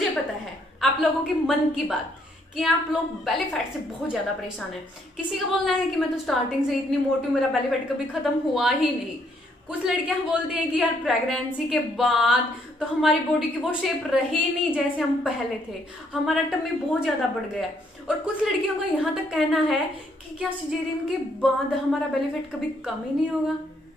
मुझे पता है, आप लोगों के मन की बात, कि आप लोग बेली फैट से बहुत ज़्यादा परेशान है। किसी का बोलना है कि मैं तो स्टार्टिंग से इतनी मोटी हूँ, मेरा बेली फैट कभी खत्म हुआ ही नहीं। कुछ लड़कियाँ बोलती हैं कि यार प्रेगनेंसी के बाद तो हमारी बॉडी की वो शेप रही नहीं जैसे हम पहले थे। हमारा टम्मी बहुत ज़्यादा बढ़ गया है। और कुछ लड़कियों का यहाँ तक कहना है कि क्या सिजेरियन के बाद हमारा बेलीफेट कभी कम ही नहीं होगा?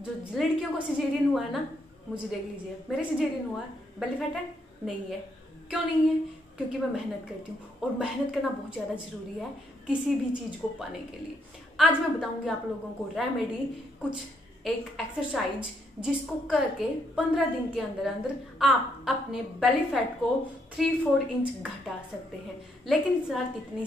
जो लड़कियों को सिजेरियन हुआ है ना, मुझे देख लीजिए। मेरे सिजेरियन हुआ है बेलीफेट है? नहीं है। क्यों नहीं है? क्योंकि मैं मेहनत करती हूँ और मेहनत करना बहुत ज़्यादा ज़रूरी है किसी भी चीज़ को पाने के लिए। आज मैं बताऊँगी आप लोगों को रेमेडी कुछ एक एक्सरसाइज जिसको करके 15 दिन के अंदर अंदर आप अपने बेली फैट को थ्री फोर इंच घटा सकते हैं। लेकिन शर्त इतनी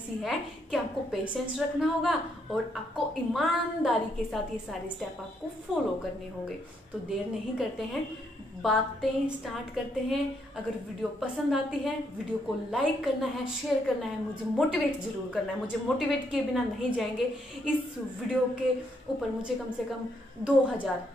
सी है कि आपको पेशेंस रखना होगा और आपको ईमानदारी के साथ ये सारे स्टेप आपको फॉलो करने होंगे। तो देर नहीं करते हैं बातें स्टार्ट करते हैं। अगर वीडियो पसंद आती है वीडियो को लाइक करना है शेयर करना है, मुझे मोटिवेट ज़रूर करना है। मुझे मोटिवेट किए बिना नहीं जाएँगे। इस वीडियो के ऊपर मुझे कम से कम दो हज़ार,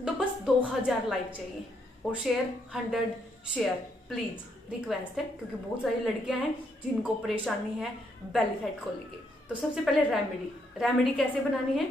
दो बस दो हज़ार लाइक चाहिए। और share hundred share please request है। क्योंकि बहुत सारी लड़कियाँ हैं जिनको परेशानी है बेली फैट को लेके। तो सबसे पहले रेमेडी रेमेडी कैसे बनानी है?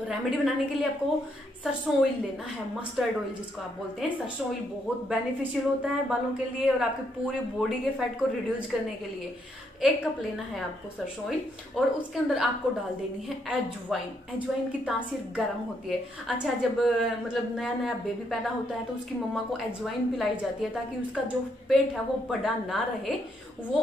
तो रेमेडी बनाने के लिए आपको सरसों ऑयल लेना है मस्टर्ड ऑयल जिसको आप बोलते हैं। सरसों ऑयल बहुत बेनिफिशियल होता है बालों के लिए और आपके पूरी बॉडी के फैट को रिड्यूस करने के लिए। एक कप लेना है आपको सरसों ऑयल और उसके अंदर आपको डाल देनी है एजवाइन एजवाइन की तासीर गर्म होती है। अच्छा जब मतलब नया नया बेबी पैदा होता है तो उसकी मम्मा को एजवाइन पिलाई जाती है, ताकि उसका जो पेट है वो बड़ा ना रहे, वो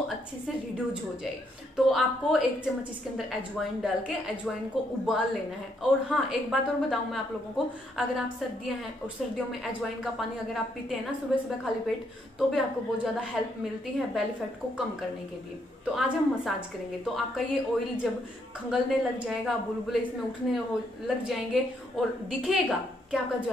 अच्छे से रिड्यूज हो जाए। तो आपको एक चम्मच इसके अंदर एजवाइन डाल के एजवाइन को उबाल लेना है। और हाँ एक बात और बताऊँ मैं आप लोगों को, अगर आप सर्दियाँ हैं, और सर्दियों में एजवाइन का पानी अगर आप पीते हैं ना सुबह सुबह खाली पेट तो भी आपको बहुत ज़्यादा हेल्प मिलती है बेली को कम करने के लिए। तो आज हम मसाज करेंगे। तो आपका ये ऑयल जब खंगलने लग जाएगा, बुलबुले इसमें उठने लग जाएँगे और दिखेगा कि आपका जो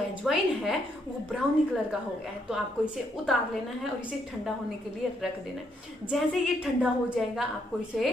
एजवाइन है, वो ब्राउनी कलर का हो गया है तो आपको इसे उतार लेना है और इसे ठंडा होने के लिए रख देना है। जैसे ये ठंडा हो जाएगा, आपको इसे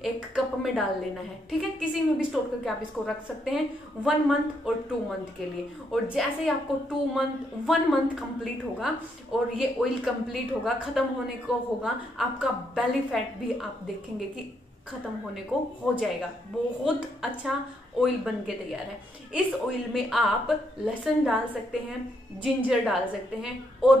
एक कप में डाल लेना है, ठीक है? किसी में भी स्टोर करके आप इसको रख सकते हैं वन मंथ और टू मंथ के लिए। और जैसे ही आपको two month one month complete होगा और ये ऑयल कंप्लीट होगा, खत्म होने को होगा, आपका बेली फैट भी आप देखेंगे कि खत्म होने को हो जाएगा। बहुत अच्छा ऑयल बन के तैयार है। इस ऑयल में आप लहसुन डाल सकते हैं जिंजर डाल सकते हैं, और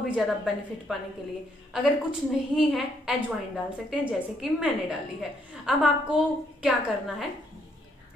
भी ज़्यादा बेनिफिट पाने के लिए। अगर कुछ नहीं है एजवाइन डाल सकते हैं, जैसे कि मैंने डाली है। अब आपको क्या करना है?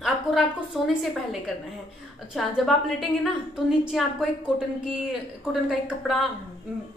आपको रात को सोने से पहले करना है। अच्छा जब आप लेटेंगे ना तो नीचे आपको एक कॉटन की कॉटन का एक कपड़ा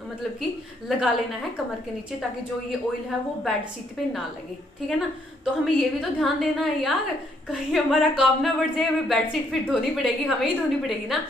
मतलब कि लगा लेना है कमर के नीचे, ताकि जो ये ऑयल है वो बेड शीट पे ना लगे। ठीक है ना? तो हमें ये भी तो ध्यान देना है यार, कहीं हमारा काम ना बढ़ जाए, हमें बेड शीट फिर धोनी पड़ेगी, हमें ही धोनी पड़ेगी ना।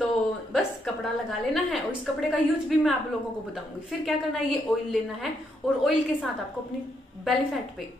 तो बस कपड़ा लगा लेना है, और इस कपड़े का यूज़ भी मैं आप लोगों को बताऊँगी। फिर क्या करना है? ये ऑयल लेना है, और ऑयल के साथ आपको अपनी बेलीफेट पे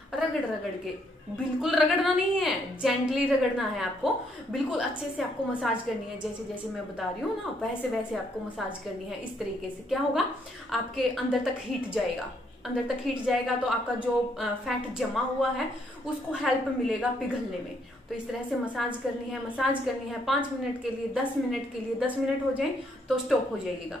रगड़ रगड़ के। बिल्कुल रगड़ना नहीं है जेंटली रगड़ना है आपको। बिल्कुल अच्छे से आपको मसाज करनी है, जैसे जैसे मैं बता रही हूँ ना, वैसे वैसे आपको मसाज करनी है, इस तरीके से। क्या होगा? आपके अंदर तक हीट जाएगा। अंदर तक हीट जाएगा तो आपका जो फैट जमा हुआ है, उसको हेल्प मिलेगा पिघलने में। तो इस तरह से मसाज करनी है मसाज करनी है, पाँच मिनट के लिए, दस मिनट के लिए, दस मिनट हो जाए तो स्टॉप हो जाएगा।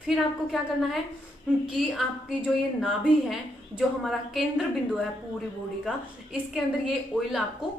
फिर आपको क्या करना है कि आपकी जो ये नाभि है, जो हमारा केंद्र बिंदु है पूरी बॉडी का, इसके अंदर ये ऑयल आपको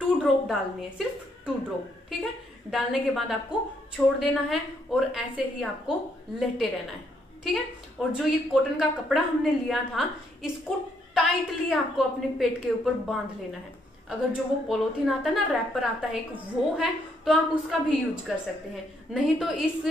टू ड्रॉप डालनी है, सिर्फ़ टू ड्रॉप ठीक है? डालने के बाद आपको छोड़ देना है और ऐसे ही आपको लेटे रहना है। ठीक है? और जो ये कॉटन का कपड़ा हमने लिया था, इसको टाइटली आपको अपने पेट के ऊपर बाँध लेना है। अगर जो वो पोलोथीन आता है ना रैपर आता है, एक वो है तो आप उसका भी यूज़ कर सकते हैं। नहीं तो इस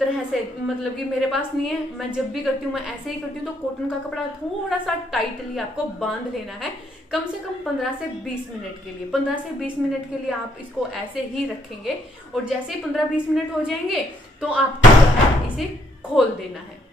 तरह से मतलब कि मेरे पास नहीं है, मैं जब भी करती हूँ, मैं ऐसे ही करती हूँ तो कॉटन का कपड़ा थोड़ा सा टाइटली आपको बाँध लेना है, कम से कम 15 से 20 मिनट के लिए। 15 से 20 मिनट के लिए आप इसको ऐसे ही रखेंगे, और जैसे ही 15-20 मिनट हो जाएँगे तो आपको इसे खोल देना है।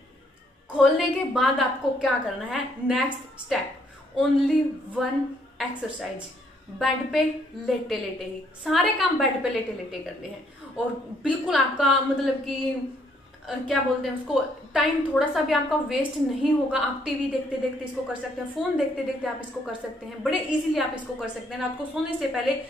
खोलने के बाद आपको क्या करना है? Next step only one exercise bed पे लेटे लेटे ही। सारे काम बेड पे लेटे लेटे करने हैं। और बिल्कुल आपका मतलब कि क्या बोलते हैं उसको टाइम थोड़ा सा भी आपका वेस्ट नहीं होगा। आप टीवी देखते देखते इसको कर सकते हैं फ़ोन देखते देखते आप इसको कर सकते हैं। बड़े इजीली आप इसको कर सकते हैं। रात को सोने से पहले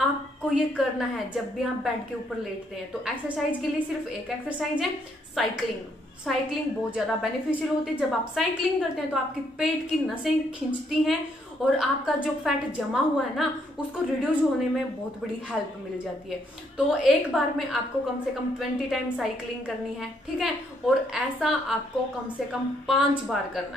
आपको ये करना है, जब भी आप बेड के ऊपर लेटते हैं। तो एक्सरसाइज के लिए सिर्फ़ एक एक्सरसाइज है साइकिलिंग साइकिलिंग बहुत ज़्यादा बेनिफिशियल होती है। जब आप साइकिलिंग करते हैं तो आपकी पेट की नसें खिंचती हैं और आपका जो फैट जमा हुआ है ना, उसको रिड्यूस होने में बहुत बड़ी हेल्प मिल जाती है। तो एक बार में आपको कम से कम ट्वेंटी टाइम साइकिलिंग करनी है, ठीक है? और ऐसा आपको कम से कम पाँच बार करना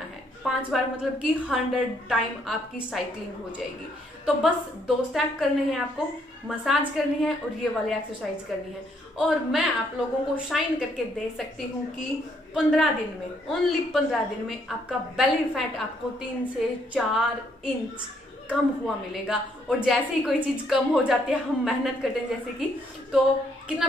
है। पाँच बार मतलब कि हंड्रेड टाइम आपकी साइकिलिंग हो जाएगी। तो बस दो स्टेप करने हैं आपको मसाज करनी है और ये वाली एक्सरसाइज करनी है। और मैं आप लोगों को शाइन करके दे सकती हूँ कि पंद्रह दिन में ओनली पंद्रह दिन में आपका बेली फैट आपको तीन से चार इंच कम हुआ मिलेगा। और जैसे ही कोई चीज़ कम हो जाती है, हम मेहनत करते हैं जैसे कि तो कितना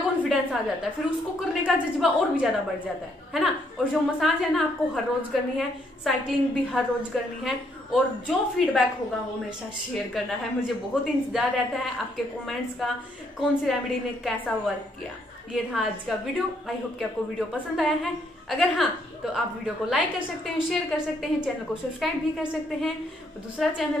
कॉन्फिडेंस आ जाता है। फिर उसको करने का जज्बा और भी ज़्यादा बढ़ जाता है है ना? और जो मसाज है ना, आपको हर रोज करनी है साइकिलिंग भी हर रोज करनी है। और जो फीडबैक होगा, वो मेरे साथ शेयर करना है। मुझे बहुत इंतज़ार रहता है आपके कमेंट्स का, कौन सी रेमेडी ने कैसा वर्क किया। ये था आज का वीडियो। आई होप कि आपको वीडियो पसंद आया है। अगर हाँ तो आप वीडियो को लाइक कर सकते हैं शेयर कर सकते हैं चैनल को सब्सक्राइब भी कर सकते हैं। दूसरा चैनल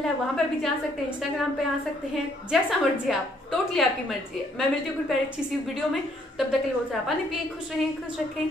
है, वहाँ पर भी जा सकते हैं इंस्टाग्राम पे आ सकते हैं। जैसा मर्ज़ी आप टोटली आपकी मर्ज़ी है। मैं मिलती हूँ कुछ अच्छी सी वीडियो में। तब तक के लिए बहुत सारा पानी पिए, खुश रहें, खुश रखें।